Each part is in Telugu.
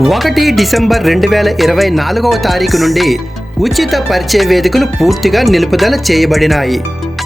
ఒకటి డిసెంబర్ రెండు వేల ఇరవై నాలుగవ తారీఖు నుండి ఉచిత పరిచయ వేదికలు పూర్తిగా నిలుపుదల చేయబడినాయి.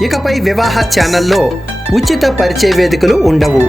ఇకపై వివాహ ఛానల్లో ఉచిత పరిచయ వేదికలు ఉండవు.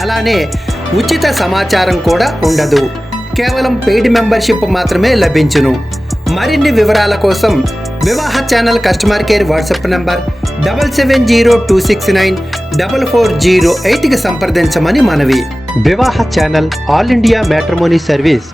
అలానే ఉచిత సమాచారం కూడా ఉండదు. కేవలం పెయిడ్ మెంబర్షిప్ మాత్రమే లభించును. మరిన్ని వివరాల కోసం Vivaha channel customer care WhatsApp number double seven zero two six nine double four zero ఎయిట్కి సంప్రదించమని మనవి. Vivaha channel all India matrimony service.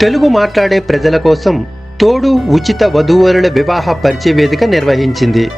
Telugu మాట్లాడే ప్రజల కోసం తోడు ఉచిత వధూవరుల వివాహ పరిచయ వేదిక నిర్వహించింది.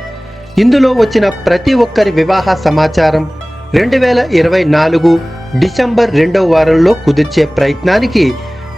ఇందులో వచ్చిన ప్రతి ఒక్కరి వివాహ సమాచారం రెండు వేల ఇరవై నాలుగు డిసెంబర్ రెండవ వారంలో కుదిర్చే ప్రయత్నానికి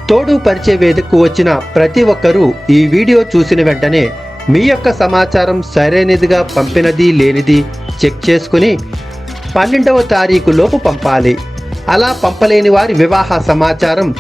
తోడు పరిచయ వేదికకు వచ్చిన ప్రతి ఒక్కరూ ఈ వీడియో చూసిన వెంటనే మీ యొక్క సమాచారం సరైనదిగా పంపినది లేనిది చెక్ చేసుకుని పన్నెండవ తారీఖు లోపు పంపాలి. అలా పంపలేని వారి వివాహ సమాచారం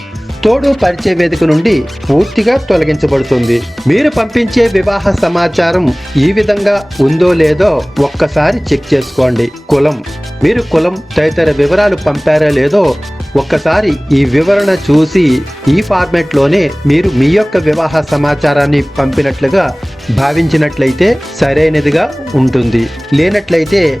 తోడు పరిచయ వేదిక నుండి పూర్తిగా తొలగించబడుతుంది. మీరు పంపించే వివాహ సమాచారం ఈ విధంగా ఉందో లేదో ఒక్కసారి చెక్ చేసుకోండి. కులం. మీరు కులం తదితర వివరాలు పంపారా లేదో ఒక్కసారి ఈ వివరణ చూసి ఈ ఫార్మాట్లోనే మీరు మీ యొక్క వివాహ సమాచారాన్ని పంపినట్లుగా భావించినట్లయితే సరైనదిగా ఉంటుంది. లేనట్లయితే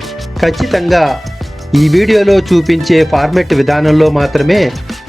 ఖచ్చితంగా ఈ వీడియోలో చూపించే ఫార్మెట్ విధానంలో మాత్రమే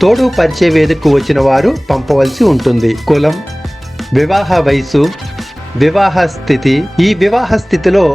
తోడు పరిచయ వేదికకు వచ్చిన వారు పంపవలసి ఉంటుంది. కులం వివాహ వయసు వివాహ స్థితి. ఈ వివాహ స్థితిలో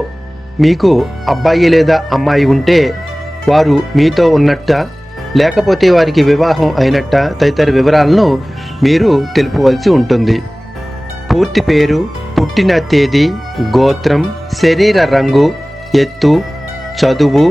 మీకు అబ్బాయి లేదా అమ్మాయి ఉంటే వారు మీతో ఉన్నట్ట లేకపోతే వారికి వివాహం అయినట్ట తదితర వివరాలను మీరు తెలుపవలసి ఉంటుంది. పూర్తి పేరు పుట్టిన తేదీ గోత్రం శరీర రంగు ఎత్తు చదువు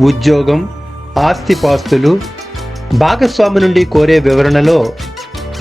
ఉద్యోగం ఆస్తిపాస్తులు భాగస్వామి నుండి కోరే వివరణలో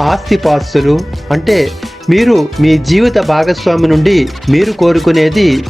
ఆస్తిపాస్తులు అంటే మీరు మీ జీవిత భాగస్వామి నుండి మీరు కోరుకునేది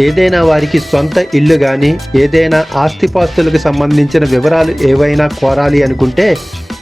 ఏదైనా వారికి సొంత ఇల్లు కానీ ఏదైనా ఆస్తిపాస్తులకు సంబంధించిన వివరాలు ఏవైనా కోరాలి అనుకుంటే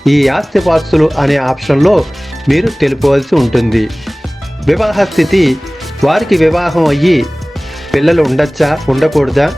ఈ ఆస్తిపాస్తులు అనే ఆప్షన్లో మీరు తెలుపవలసి ఉంటుంది. వివాహ స్థితి వారికి వివాహం అయ్యి పిల్లలు ఉండొచ్చా ఉండకూడదా?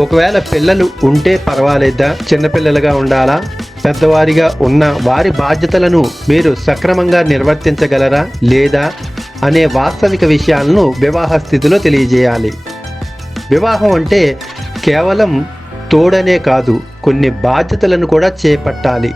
ఒకవేళ పిల్లలు ఉంటే పర్వాలేదా? చిన్నపిల్లలుగా ఉండాలా? పెద్దవారిగా ఉన్న వారి బాధ్యతలను మీరు సక్రమంగా నిర్వర్తించగలరా? లేదా? అనే వాస్తవిక విషయాలను వివాహ స్థితిలో తెలియజేయాలి. వివాహం అంటే కేవలం తోడనే కాదు కొన్ని బాధ్యతలను కూడా చేపట్టాలి.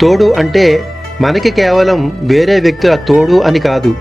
తోడు అంటే మనకి కేవలం వేరే వ్యక్తుల తోడు అని కాదు.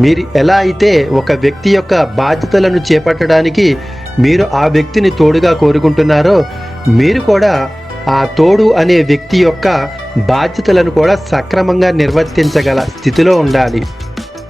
మీరు ఎలా అయితే ఒక వ్యక్తి యొక్క బాధ్యతలను చేపట్టడానికి మీరు ఆ వ్యక్తిని తోడుగా కోరుకుంటున్నారో మీరు కూడా ఆ తోడు అనే వ్యక్తి యొక్క బాధ్యతలను కూడా సక్రమంగా నిర్వర్తించగల స్థితిలో ఉండాలి.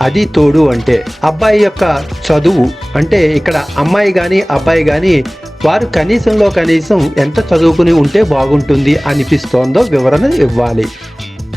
అది తోడు అంటే అబ్బాయి యొక్క చదువు అంటే ఇక్కడ అమ్మాయి కానీ అబ్బాయి కానీ వారు కనీసంలో కనీసం ఎంత చదువుకుని ఉంటే బాగుంటుంది అనిపిస్తోందో వివరణ ఇవ్వాలి.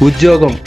ఉద్యోగం.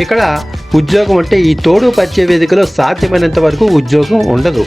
ఇక్కడ ఉద్యోగం అంటే ఈ తోడు పరిచయ వేదికలో సాధ్యమైనంత వరకు ఉద్యోగం ఉండదు.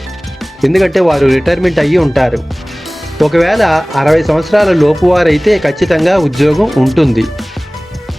ఎందుకంటే వారు రిటైర్మెంట్ అయ్యి ఉంటారు. ఒకవేళ అరవై సంవత్సరాల లోపు వారైతే ఖచ్చితంగా ఉద్యోగం ఉంటుంది.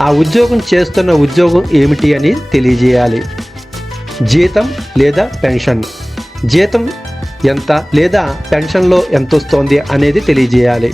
ఆ ఉద్యోగం చేస్తున్న ఉద్యోగం ఏమిటి అని తెలియజేయాలి. జీతం లేదా పెన్షన్? జీతం ఎంత లేదా పెన్షన్లో ఎంత వస్తోంది అనేది తెలియజేయాలి.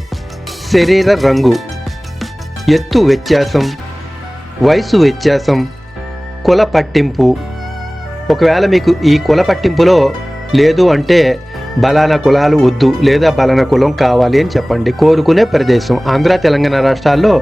శరీర రంగు? ఎత్తు వ్యత్యాసం? వయసు వ్యత్యాసం? కుల పట్టింపు? ఒకవేళ మీకు ఈ కుల పట్టింపులో లేదు అంటే బలానా కులాలు వద్దు లేదా బలానా కులం కావాలి అని చెప్పండి. కోరుకునే ప్రదేశం ఆంధ్ర తెలంగాణ రాష్ట్రాల్లో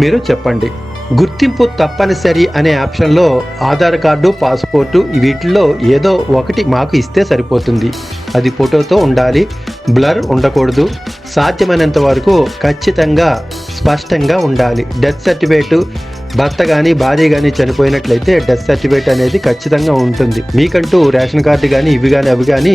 మీరు చెప్పండి. గుర్తింపు తప్పనిసరి అనే ఆప్షన్లో ఆధార్ కార్డు పాస్పోర్టు వీటిల్లో ఏదో ఒకటి మాకు ఇస్తే సరిపోతుంది. అది ఫోటోతో ఉండాలి బ్లర్ ఉండకూడదు. సాధ్యమైనంత వరకు ఖచ్చితంగా స్పష్టంగా ఉండాలి. డెత్ సర్టిఫికేటు భర్త కానీ భార్య కానీ చనిపోయినట్లయితే డెత్ సర్టిఫికేట్ అనేది ఖచ్చితంగా ఉంటుంది. మీకంటూ రేషన్ కార్డు కానీ ఇవి కానీ అవి కానీ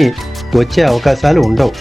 వచ్చే అవకాశాలు ఉండవు.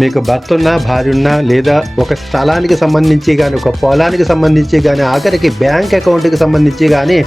మీకు భర్త ఉన్నా భార్య ఉన్నా లేదా ఒక స్థలానికి సంబంధించి కానీ ఒక పొలానికి సంబంధించి కానీ ఆఖరికి బ్యాంక్ అకౌంట్కి సంబంధించి కానీ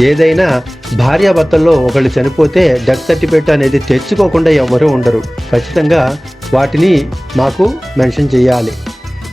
ఏదైనా భార్యాభర్తల్లో ఒకళ్ళు చనిపోతే డెత్ సర్టిఫికేట్ అనేది తెచ్చుకోకుండా ఎవరూ ఉండరు. ఖచ్చితంగా వాటిని మాకు మెన్షన్ చేయాలి.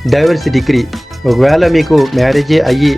Divorce decree. ఒకవేళ మీకు మ్యారేజ్ అయ్యి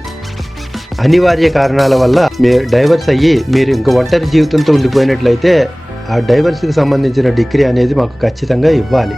అనివార్య కారణాల వల్ల మీరు డైవర్స్ అయ్యి మీరు ఇంక ఒంటరి జీవితంతో ఉండిపోయినట్లయితే ఆ డైవర్స్కి సంబంధించిన డిగ్రీ అనేది మాకు ఖచ్చితంగా ఇవ్వాలి.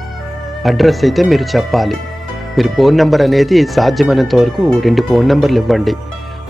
అడ్రస్ అయితే మీరు చెప్పాలి. మీరు ఫోన్ నెంబర్ అనేది సాధ్యమైనంత వరకు రెండు ఫోన్ నెంబర్లు ఇవ్వండి.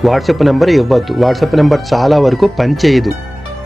వాట్సాప్ నెంబర్ ఇవ్వద్దు. వాట్సాప్ నెంబర్ చాలా వరకు పనిచేయదు.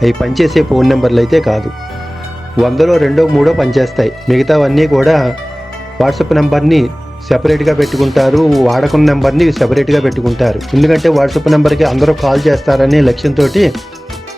అవి పనిచేసే ఫోన్ నెంబర్లు అయితే కాదు. వందలో రెండో మూడో పనిచేస్తాయి. మిగతావన్నీ కూడా వాట్సాప్ నెంబర్ని సెపరేట్గా పెట్టుకుంటారు వాడకున్న నెంబర్ని సెపరేట్గా పెట్టుకుంటారు. ఎందుకంటే వాట్సాప్ నెంబర్కి అందరూ కాల్ చేస్తారనే లక్ష్యంతో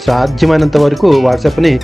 సాధ్యమైనంత వరకు వాట్సాప్ని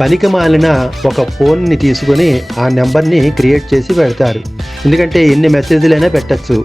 పనికి మాలిన ఒక ఫోన్ని తీసుకొని ఆ నెంబర్ని క్రియేట్ చేసి పెడతారు. ఎందుకంటే ఎన్ని మెసేజ్లైనా పెట్టచ్చు.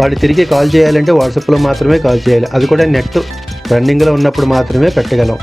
వాళ్ళు తిరిగి కాల్ చేయాలంటే వాట్సాప్లో మాత్రమే కాల్ చేయాలి. అది కూడా నెట్ రన్నింగ్లో ఉన్నప్పుడు మాత్రమే పెట్టగలం.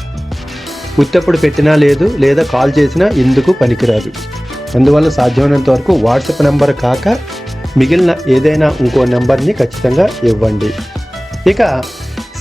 ఉత్తప్పుడు పెట్టినా లేదు లేదా కాల్ చేసినా ఎందుకు పనికిరాదు. అందువల్ల సాధ్యమైనంత వరకు వాట్సాప్ నెంబర్ కాక మిగిలిన ఏదైనా ఇంకో నెంబర్ని ఖచ్చితంగా ఇవ్వండి. ఇక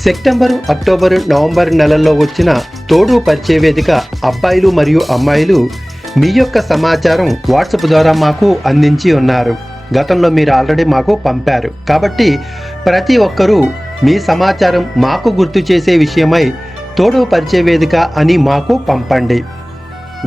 సెప్టెంబరు అక్టోబరు నవంబర్ నెలల్లో వచ్చిన తోడు పరిచయ వేదిక అబ్బాయిలు మరియు అమ్మాయిలు మీ యొక్క సమాచారం వాట్సాప్ ద్వారా మాకు అందించి ఉన్నారు. గతంలో మీరు ఆల్రెడీ మాకు పంపారు. కాబట్టి ప్రతి ఒక్కరూ మీ సమాచారం మాకు గుర్తు చేసే విషయమై తోడు పరిచయ వేదిక అని మాకు పంపండి.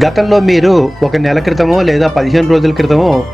గతంలో మీరు ఒక నెల క్రితమో లేదా పదిహేను రోజుల క్రితమో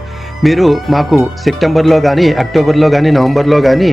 మీరు మాకు సెప్టెంబర్లో కానీ అక్టోబర్లో కానీ నవంబర్లో కానీ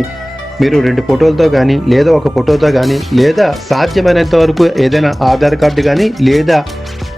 మీరు రెండు ఫోటోలతో కానీ లేదా ఒక ఫోటోతో కానీ లేదా సాధ్యమైనంత వరకు ఏదైనా ఆధార్ కార్డు కానీ లేదా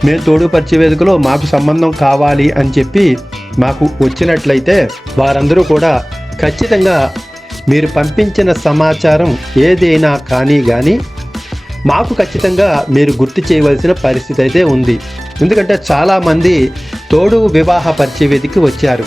మేము తోడు పరిచయవేదికలో మాకు సంబంధం కావాలి అని చెప్పి మాకు వచ్చినట్లయితే వారందరూ కూడా ఖచ్చితంగా మీరు పంపించిన సమాచారం ఏదైనా కానీ కానీ మాకు ఖచ్చితంగా మీరు గుర్తు చేయవలసిన పరిస్థితి అయితే ఉంది. ఎందుకంటే చాలామంది తోడు వివాహ పరిచయవేదికి వచ్చారు.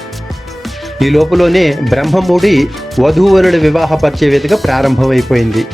ఈ లోపులోనే బ్రహ్మముడి వధూవరుల వివాహ పరిచయ వేదిక ప్రారంభమైపోయింది.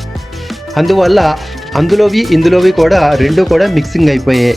అందువల్ల అందులోవి ఇందులోవి కూడా రెండు కూడా మిక్సింగ్ అయిపోయాయి.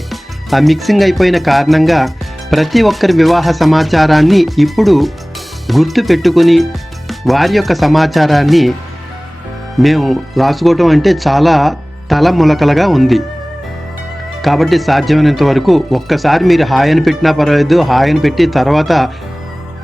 ఆ మిక్సింగ్ అయిపోయిన కారణంగా ప్రతి ఒక్కరి వివాహ సమాచారాన్ని ఇప్పుడు గుర్తు పెట్టుకుని వారి యొక్క సమాచారాన్ని మేము రాసుకోవటం అంటే చాలా తల ములకలుగా ఉంది. కాబట్టి సాధ్యమైనంత వరకు ఒక్కసారి మీరు హాయ్ అని పెట్టినా పర్వాలేదు హాయ్ అని పెట్టి తర్వాత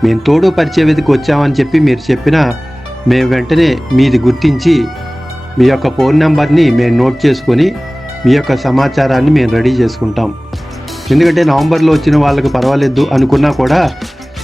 మేము తోడు పరిచయ వేదిక వచ్చామని చెప్పి మీరు చెప్పినా మేము వెంటనే మీది గుర్తించి మీ యొక్క ఫోన్ నెంబర్ని మేము నోట్ చేసుకొని మీ యొక్క సమాచారాన్ని మేము రెడీ చేసుకుంటాం. ఎందుకంటే నవంబర్లో వచ్చిన వాళ్ళకు పర్వాలేదు అనుకున్నా కూడా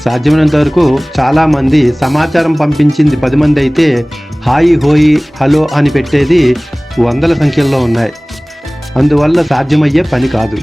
సాధ్యమైనంత వరకు చాలామంది సమాచారం పంపించింది పది మంది అయితే హాయి హోయి హలో అని పెట్టేది వందల సంఖ్యలో ఉన్నాయి. అందువల్ల సాధ్యమయ్యే పని కాదు.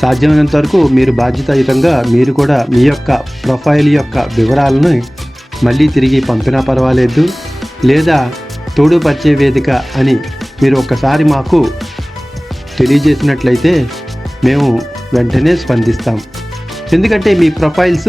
సాధ్యమైనంత వరకు మీరు బాధ్యతాయుతంగా మీరు కూడా మీ యొక్క ప్రొఫైల్ యొక్క వివరాలను మళ్ళీ తిరిగి పంపినా పర్వాలేదు. లేదా తోడు పరిచే వేదిక అని మీరు ఒక్కసారి మాకు తెలియజేసినట్లయితే మేము వెంటనే స్పందిస్తాం. ఎందుకంటే మీ ప్రొఫైల్స్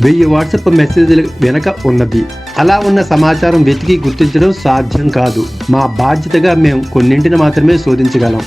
వెయ్యి వాట్సాప్ మెసేజ్ల వెనక ఉన్నది అలా ఉన్న సమాచారం వెతికి గుర్తించడం సాధ్యం కాదు. మా బాధ్యతగా మేము కొన్నింటిని మాత్రమే శోధించగలం.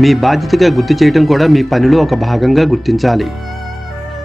మీ బాధ్యతగా గుర్తు చేయటం కూడా మీ పనిలో ఒక భాగంగా గుర్తించాలి.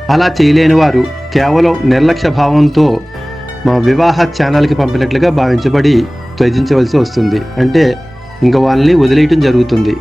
అలా చేయలేని వారు కేవలం నిర్లక్ష్య భావంతో మా వివాహ ఛానల్కి పంపినట్లుగా భావించబడి త్యజించవలసి వస్తుంది. అంటే ఇంక వాళ్ళని వదిలేయటం జరుగుతుంది.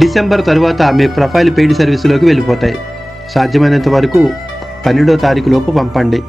డిసెంబర్ తర్వాత మీ ప్రొఫైల్ పెయిడ్ సర్వీసులోకి వెళ్ళిపోతాయి. సాధ్యమైనంత వరకు పన్నెండో తారీఖు లోపు పంపండి.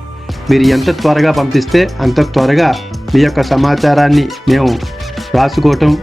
మీరు ఎంత త్వరగా పంపిస్తే అంత త్వరగా మీ యొక్క సమాచారాన్ని మేము రాసుకోవటం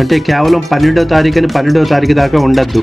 అంటే కేవలం పన్నెండో తారీఖు అని పన్నెండో తారీఖు దాకా ఉండద్దు.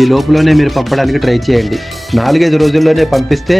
ఈ లోపులోనే మీరు పంపడానికి ట్రై చేయండి. నాలుగైదు రోజుల్లోనే పంపిస్తే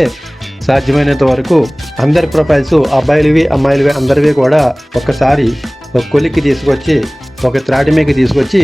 సాధ్యమైనంత వరకు అందరి ప్రొఫైల్స్ అబ్బాయిలవి అమ్మాయిలవి అందరివి కూడా ఒక్కసారి ఒక కొలిక్కి తీసుకొచ్చి ఒక త్రాటిమేకి తీసుకొచ్చి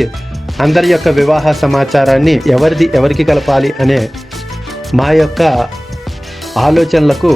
అందరి యొక్క వివాహ సమాచారాన్ని ఎవరిది ఎవరికి కలపాలి అనే మా యొక్క ఆలోచనలకు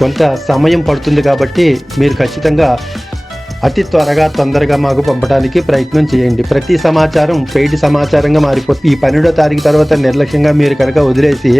కొంత సమయం పడుతుంది కాబట్టి మీరు ఖచ్చితంగా అతి త్వరగా తొందరగా మాకు పంపడానికి ప్రయత్నం చేయండి. ప్రతి సమాచారం పెయిడ్ సమాచారంగా మారిపోతుంది ఈ పన్నెండో తారీఖు తర్వాత నిర్లక్ష్యంగా మీరు కనుక వదిలేసి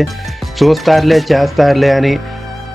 చూస్తారులే చేస్తారులే అని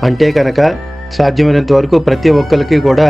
అంటే కనుక సాధ్యమైనంత వరకు ప్రతి ఒక్కరికి కూడా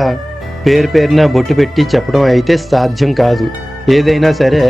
పేరు పేరున బొట్టు పెట్టి చెప్పడం అయితే సాధ్యం కాదు. ఏదైనా సరే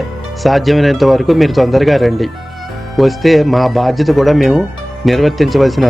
సాధ్యమైనంత వరకు మీరు తొందరగా రండి. వస్తే మా బాధ్యత కూడా మేము నిర్వర్తించవలసిన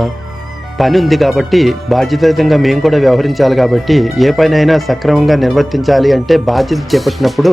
పని ఉంది కాబట్టి బాధ్యతాయుతంగా మేము కూడా వ్యవహరించాలి కాబట్టి ఏ పనైనా సక్రమంగా నిర్వర్తించాలి అంటే బాధ్యత చేపట్టినప్పుడు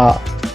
ఆ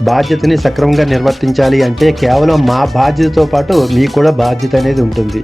బాధ్యతని సక్రమంగా నిర్వర్తించాలి అంటే కేవలం మా బాధ్యతతో పాటు మీకు కూడా బాధ్యత అనేది ఉంటుంది.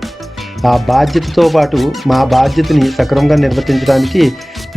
ఆ బాధ్యతతో పాటు మా బాధ్యతని సక్రమంగా నిర్వర్తించడానికి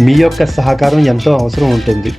మీ యొక్క సహకారం ఎంతో అవసరం ఉంటుంది.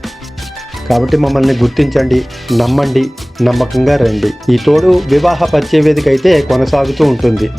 కాబట్టి మమ్మల్ని గుర్తించండి నమ్మండి నమ్మకంగా రండి. ఈ తోడు వివాహ పరిచయ వేదిక అయితే కొనసాగుతూ ఉంటుంది.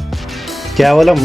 కేవలం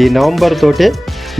ఈ నవంబర్ తోటే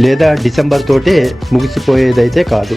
లేదా డిసెంబర్ తోటే ముగిసిపోయేదైతే కాదు.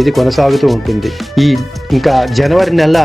ఇది కొనసాగుతూ ఉంటుంది. ఈ ఇంకా జనవరి నెల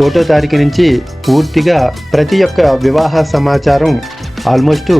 ఒకటో తారీఖు నుంచి పూర్తిగా ప్రతి ఒక్క వివాహ సమాచారం ఆల్మోస్ట్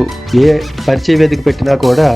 ఏ పరిచయ వేదిక పెట్టినా కూడా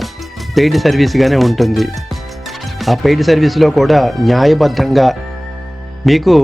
పెయిడ్ సర్వీస్గానే ఉంటుంది. ఆ పెయిడ్ సర్వీస్లో కూడా న్యాయబద్ధంగా మీకు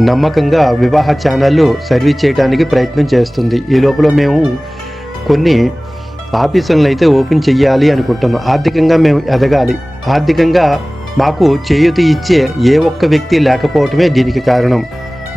నమ్మకంగా వివాహ ఛానళ్ళు సర్వీస్ చేయడానికి ప్రయత్నం చేస్తుంది. ఈ లోపల మేము కొన్ని ఆఫీసులను అయితే ఓపెన్ చెయ్యాలి అనుకుంటున్నాం. ఆర్థికంగా మేము ఎదగాలి. ఆర్థికంగా మాకు చేయూత ఇచ్చే ఏ ఒక్క వ్యక్తి లేకపోవటమే దీనికి కారణం.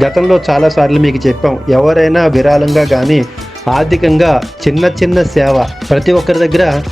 గతంలో చాలాసార్లు మీకు చెప్పాం. ఎవరైనా విరాళంగా కానీ ఆర్థికంగా చిన్న చిన్న సేవ ప్రతి ఒక్కరి దగ్గర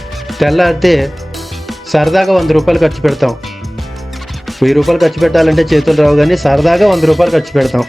తెల్లారితే సరదాగా వంద రూపాయలు ఖర్చు పెడతాం. వెయ్యి రూపాయలు ఖర్చు పెట్టాలంటే చేతులు రావు కానీ సరదాగా వంద రూపాయలు ఖర్చు పెడతాం.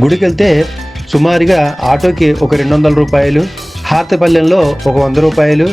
గుడికి వెళ్తే సుమారుగా ఆటోకి ఒక రెండు వందల రూపాయలు హార్తపల్లెంలో ఒక వంద రూపాయలు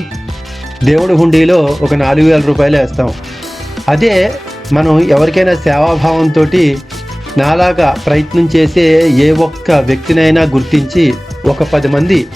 దేవుడి హుండీలో ఒక నాలుగు వేల రూపాయలు వేస్తాం. అదే మనం ఎవరికైనా సేవాభావంతో నాలాగా ప్రయత్నం చేసే ఏ ఒక్క వ్యక్తినైనా గుర్తించి ఒక పది మంది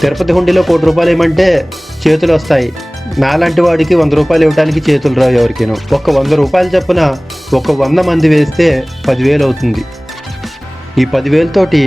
తిరుపతి హుండీలో కోటి రూపాయలు ఏమంటే చేతులు వస్తాయి. నాలాంటి వాడికి వంద రూపాయలు ఇవ్వడానికి చేతులు రావు ఎవరికైనా. ఒక వంద రూపాయలు చొప్పున ఒక వంద మంది వేస్తే పదివేలు అవుతుంది. ఈ పదివేలతోటి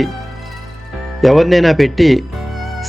ఎవరినైనా పెట్టి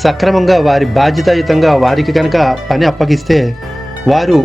సక్రమంగా వారి బాధ్యతాయుతంగా వారికి కనుక పని అప్పగిస్తే వారు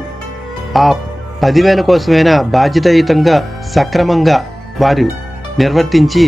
ఆ పదివేల కోసమైనా బాధ్యతాయుతంగా సక్రమంగా వారు నిర్వర్తించి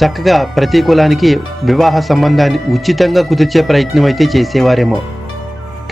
చక్కగా ప్రతి కులానికి వివాహ సంబంధాన్ని ఉచితంగా కుదిర్చే ప్రయత్నం అయితే చేసేవారేమో.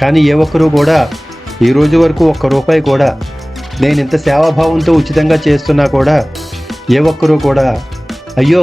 కానీ ఏ ఒక్కరూ కూడా ఈ రోజు వరకు ఒక్క రూపాయి కూడా నేను ఇంత సేవాభావంతో ఉచితంగా చేస్తున్నా కూడా ఏ ఒక్కరూ కూడా అయ్యో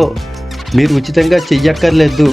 మీరు ఉచితంగా చెయ్యక్కర్లేదు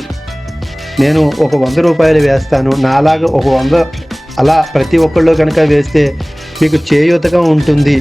నేను ఒక వంద రూపాయలు వేస్తాను. నాలాగా ఒక వంద అలా ప్రతి ఒక్కళ్ళు కనుక వేస్తే మీకు చేయూతగా ఉంటుంది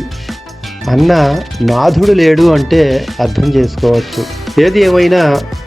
అన్న నాథుడు లేడు అంటే అర్థం చేసుకోవచ్చు. ఏది ఏమైనా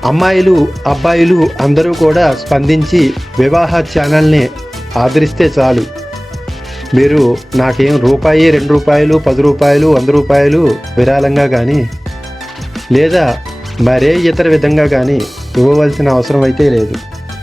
అమ్మాయిలు అబ్బాయిలు అందరూ కూడా స్పందించి వివాహ ఛానల్ని ఆదరిస్తే చాలు. మీరు నాకేం రూపాయి రెండు రూపాయలు పది రూపాయలు వంద రూపాయలు విరాళంగా కానీ లేదా మరే ఇతర విధంగా కానీ ఇవ్వవలసిన అవసరం అయితే లేదు.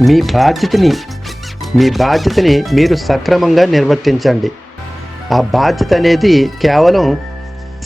మీ బాధ్యతని మీ బాధ్యతని మీరు సక్రమంగా నిర్వర్తించండి. ఆ బాధ్యత అనేది కేవలం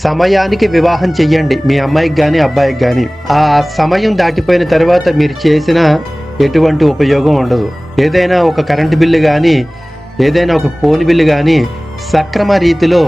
సమయానికి వివాహం చెయ్యండి మీ అమ్మాయికి కానీ అబ్బాయికి కానీ ఆ సమయం దాటిపోయిన తర్వాత మీరు చేసిన ఎటువంటి ఉపయోగం ఉండదు. ఏదైనా ఒక కరెంటు బిల్లు కానీ ఏదైనా ఒక ఫోన్ బిల్లు కానీ సక్రమ రీతిలో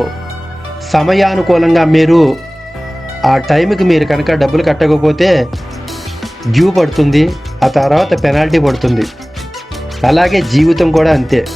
సమయానుకూలంగా మీరు ఆ టైంకి మీరు కనుక డబ్బులు కట్టకపోతే డ్యూ పడుతుంది. ఆ తర్వాత పెనాల్టీ పడుతుంది. అలాగే జీవితం కూడా అంతే.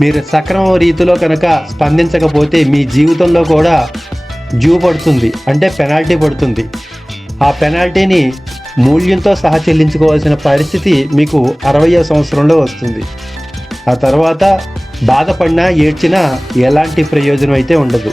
మీరు సక్రమ రీతిలో కనుక స్పందించకపోతే మీ జీవితంలో కూడా జూ పడుతుంది. అంటే పెనాల్టీ పడుతుంది. ఆ పెనాల్టీని మూల్యంతో సహా చెల్లించుకోవాల్సిన పరిస్థితి మీకు అరవయో సంవత్సరంలో వస్తుంది. ఆ తర్వాత బాధపడినా ఏడ్చినా ఎలాంటి ప్రయోజనం అయితే ఉండదు.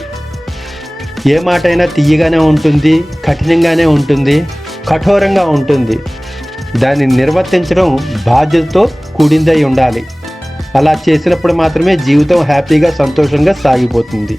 ఏ మాటైనా తీయగానే ఉంటుంది కఠినంగానే ఉంటుంది కఠోరంగా ఉంటుంది. దాన్ని నిర్వర్తించడం బాధ్యతతో కూడిందై ఉండాలి. అలా చేసినప్పుడు మాత్రమే జీవితం హ్యాపీగా సంతోషంగా సాగిపోతుంది.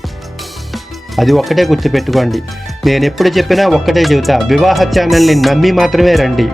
అది ఒక్కటే గుర్తుపెట్టుకోండి. నేను ఎప్పుడు చెప్పినా ఒక్కటే చెబుతా వివాహ ఛానల్ని నమ్మి మాత్రమే రండి.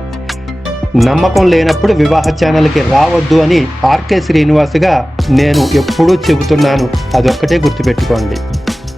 నమ్మకం లేనప్పుడు వివాహ ఛానల్కి రావద్దు అని ఆర్కే శ్రీనివాస్గా నేను ఎప్పుడూ చెబుతున్నాను. అదొక్కటే గుర్తుపెట్టుకోండి.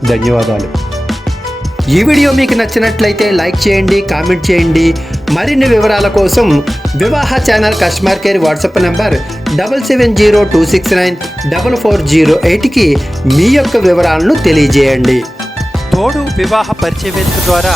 ధన్యవాదాలు. ఈ వీడియో మీకు నచ్చినట్లయితే లైక్ చేయండి కామెంట్ చేయండి. మరిన్ని వివరాల కోసం Vivaha channel customer care WhatsApp number double seven zero two six nine double four zero ఎయిట్కి మీ యొక్క వివరాలను తెలియజేయండి. తోడు వివాహ పరిచయ వేదిక ద్వారా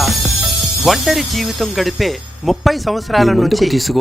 ఒంటరి జీవితం గడిపే ముప్పై సంవత్సరాల నుంచి తీసుకో